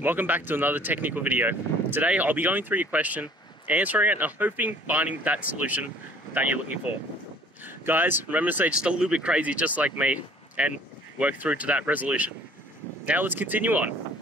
welcome back to another technical video. Today I'll be going through your question, answering it and hoping finding that solution that you're looking for. Guys, remember to stay just a little bit crazy just like me and work through to that resolution. Now let's continue on.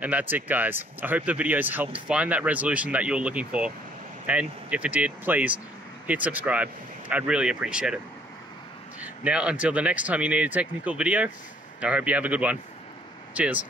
And that's it, guys. I hope the videos helped find that resolution that you're looking for. And if it did, please hit subscribe. I'd really appreciate it. Now, until the next time you need a technical video, I hope you have a good one. Cheers.